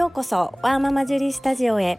ようこそワーママジュリースタジオへ。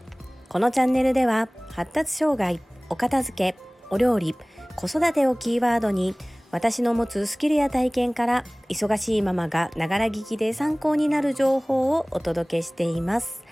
このチャンネルでは発達障害お片付けお料理子育てをキーワードに私の持つスキルや体験から忙しいママがながら聞きで参考になる情報をお届けしています。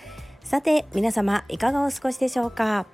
さて皆様いかがお過ごしでしょうか？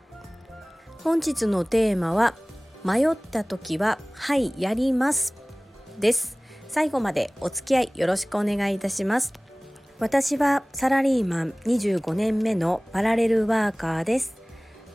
本日のテーマは迷った時ははいやります。です。最後までお付き合いよろしくお願いいたします。私はサラリーマン25年目のパラレルワーカーです。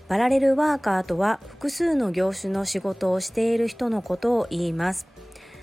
パラレルワーカーとは複数の業種の仕事をしている人のことを言います。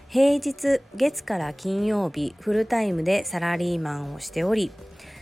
平日月から金曜日フルタイムでサラリーマンをしており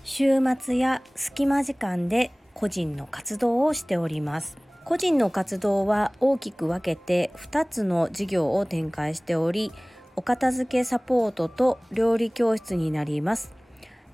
週末や隙間時間で個人の活動をしております。個人の活動は大きく分けて2つの事業を展開しておりお片付けサポートと料理教室になります。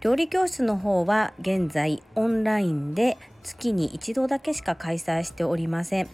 料理教室の方は現在オンラインで月に一度だけしか開催しておりません。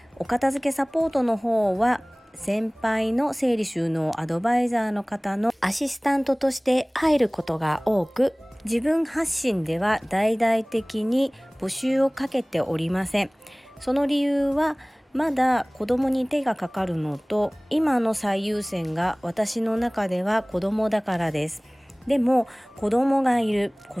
お片付けサポートの方は先輩の整理収納アドバイザーの方のアシスタントとして入ることが多く自分発信では大々的に募集をかけておりません。その理由はまだ子供に手がかかるのと今の最優先が私の中では子供だからです。でも子供がいる子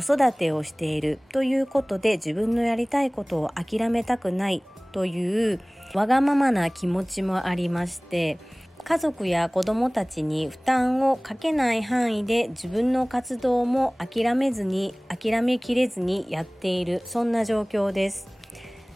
育てをしているということで自分のやりたいことを諦めたくないというわがままな気持ちもありまして家族や子どもたちに負担をかけない範囲で自分の活動も諦めずに諦めきれずにやっているそんな状況です。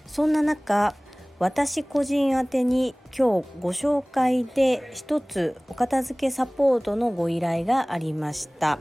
そんな中私個人宛てに今日ご紹介で一つお片付けサポートのご依頼がありました。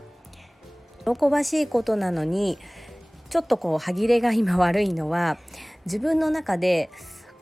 喜ばしいことなのにちょっとこう歯切れが今悪いのは自分の中で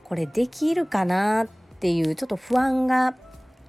これできるかなっていうちょっと不安が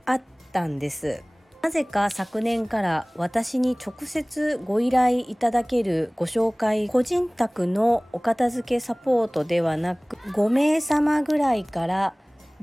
あったんです。なぜか昨年から私に直接ご依頼いただけるご紹介個人宅のお片付けサポートではなく5名様ぐらいから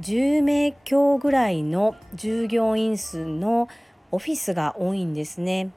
10名強ぐらいの従業員数のオフィスが多いんですね。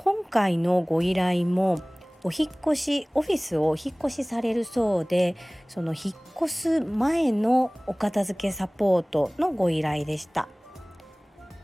今回のご依頼もお引越しオフィスをお引越しされるそうでその引っ越す前のお片付けサポートのご依頼でした。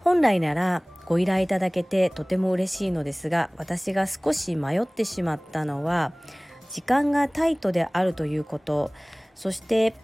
本来ならご依頼いただけてとても嬉しいのですが私が少し迷ってしまったのは時間がタイトであるということ。そして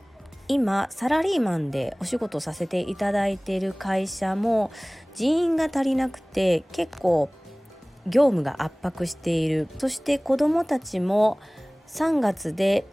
今サラリーマンでお仕事させていただいている会社も人員が足りなくて結構業務が圧迫している。そして子どもたちも3月で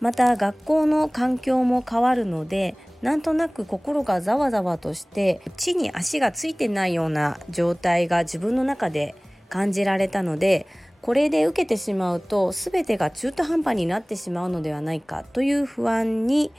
また学校の環境も変わるのでなんとなく心がざわざわとして地に足がついてないような状態が自分の中で感じられたのでこれで受けてしまうと全てが中途半端になってしまうのではないかという不安に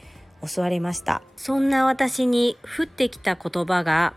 襲われました。そんな私に降ってきた言葉が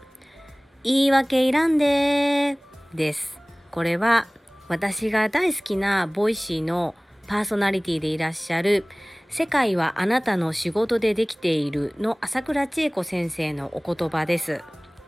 言い訳いらんでです。これは私が大好きなボイシーのパーソナリティでいらっしゃる世界はあなたの仕事でできているの朝倉千恵子先生のお言葉です。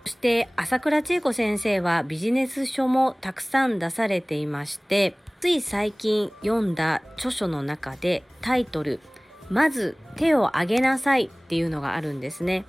そして朝倉千恵子先生はビジネス書もたくさん出されていましてつい最近読んだ著書の中でタイトル「まず手を挙げなさい」っていうのがあるんですね。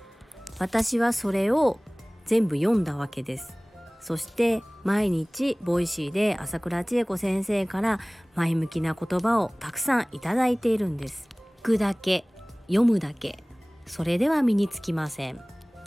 私はそれを全部読んだわけです。そして毎日ボイシーで朝倉千恵子先生から前向きな言葉をたくさんいただいているんです。聞くだけ読むだけ。それでは身につきません。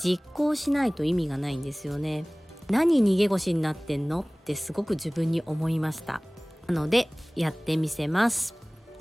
実行しないと意味がないんですよね。何逃げ腰になってんの？ってすごく自分に思いました。なのでやってみせます。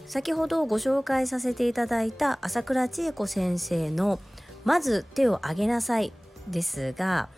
先ほどご紹介させていただいた朝倉千恵子先生のまず手を挙げなさいですが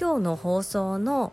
今日の放送の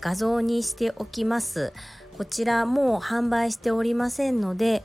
画像にしておきます。こちらもう販売しておりませんので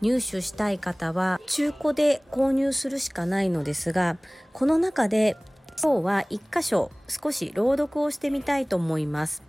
入手したい方は中古で購入するしかないのですがこの中で今日は1箇所少し朗読をしてみたいと思います。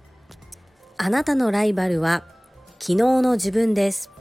あなたのライバルは昨日の自分です。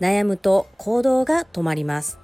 悩むと行動が止まります。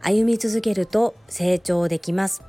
歩み続けると成長できます。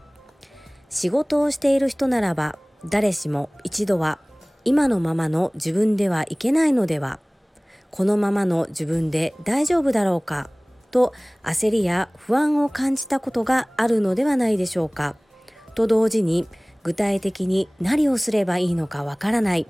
仕事をしている人ならば誰しも一度は今のままの自分ではいけないのではこのままの自分で大丈夫だろうかと焦りや不安を感じたことがあるのではないでしょうかと同時に具体的に何をすればいいのかわからない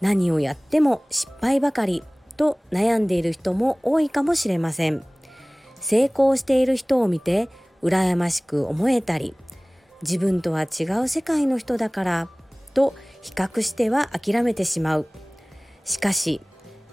何をやっても失敗ばかりと悩んでいる人も多いかもしれません。成功している人を見て羨ましく思えたり自分とは違う世界の人だからと比較しては諦めてしまう。しかし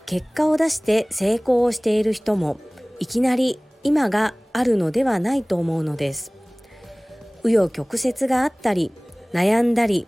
結果を出して成功をしている人もいきなり今があるのではないと思うのです。紆余曲折があったり悩んだり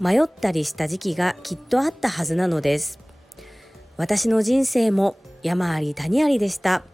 迷ったりした時期がきっとあったはずなのです。私の人生も山あり谷ありでした。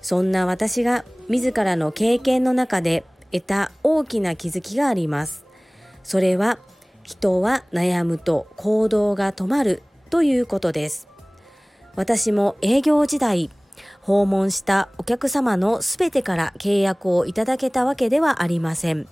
そんな私が自らの経験の中で得た大きな気づきがあります。それは人は悩むと行動が止まるということです。私も営業時代訪問したお客様のすべてから契約をいただけたわけではありません。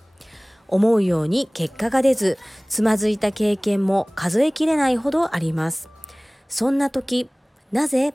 思うように結果が出ずつまずいた経験も数えきれないほどあります。そんな時なぜ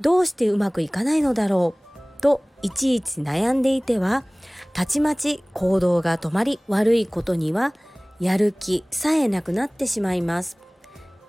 どうしてうまくいかないのだろう。といちいち悩んでいてはたちまち行動が止まり悪いことにはやる気さえなくなってしまいます。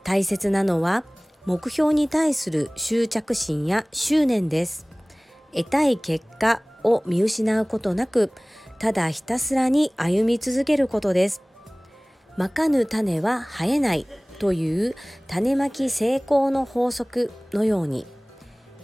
大切なのは目標に対する執着心や執念です。得たい結果を見失うことなくただひたすらに歩み続けることです。まかぬ種は生えないという種まき成功の法則のように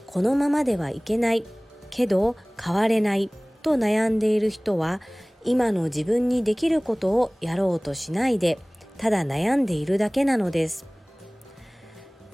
このままではいけないけど変われないと悩んでいる人は今の自分にできることをやろうとしないでただ悩んでいるだけなのです。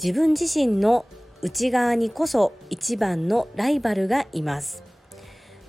自分自身の内側にこそ一番のライバルがいます。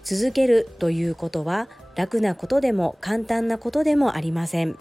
続けるということは楽なことでも簡単なことでもありません。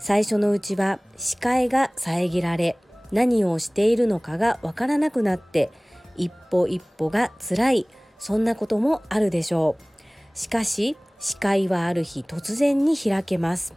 最初のうちは視界が遮られ何をしているのかがわからなくなって一歩一歩が辛い。そんなこともあるでしょう。しかし視界はある日突然に開けます。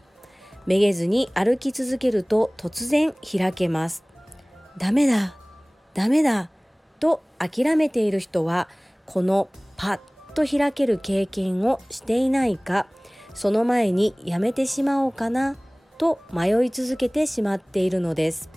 めげずに歩き続けると突然開けます。ダメだダメだと諦めている人はこのパッと開ける経験をしていないかその前にやめてしまおうかなと迷い続けてしまっているのです。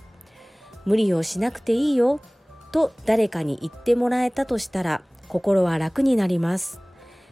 無理をしなくていいよと誰かに言ってもらえたとしたら心は楽になります。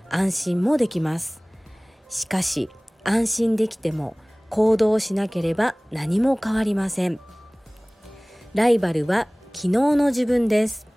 安心もできます。しかし安心できても行動しなければ何も変わりません。ライバルは昨日の自分です。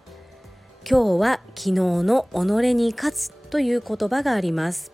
今日は昨日の己に勝つという言葉があります。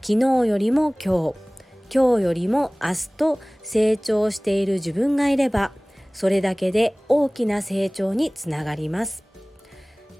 昨日よりも今日今日よりも明日と成長している自分がいればそれだけで大きな成長につながります。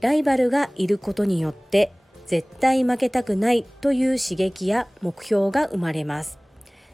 ライバルがいることによって絶対負けたくないという刺激や目標が生まれます。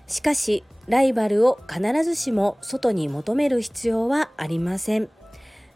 しかしライバルを必ずしも外に求める必要はありません。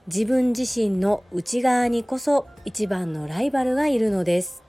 自分自身の内側にこそ一番のライバルがいるのです。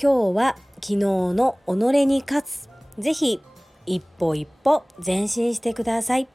今日は昨日の己に勝つ。ぜひ一歩一歩前進してください。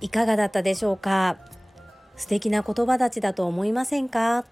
いかがだったでしょうか？素敵な言葉たちだと思いませんか？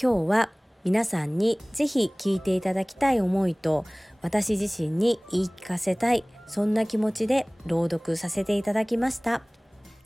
今日は皆さんにぜひ聞いていただきたい思いと私自身に言い聞かせたいそんな気持ちで朗読させていただきました。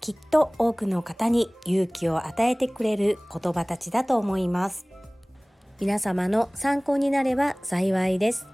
きっと多くの方に勇気を与えてくれる言葉たちだと思います。皆様の参考になれば幸いです。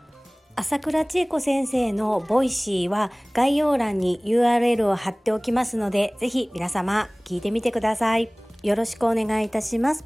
朝倉千恵子先生のボイシーは概要欄に URL を貼っておきますのでぜひ皆様聞いてみてくださいよろしくお願いいたします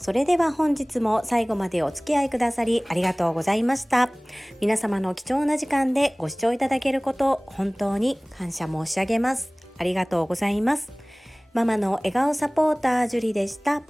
それでは本日も最後までお付き合いくださりありがとうございました。皆様の貴重な時間でご視聴いただけること本当に感謝申し上げます。ありがとうございます。ママの笑顔サポータージュリでした。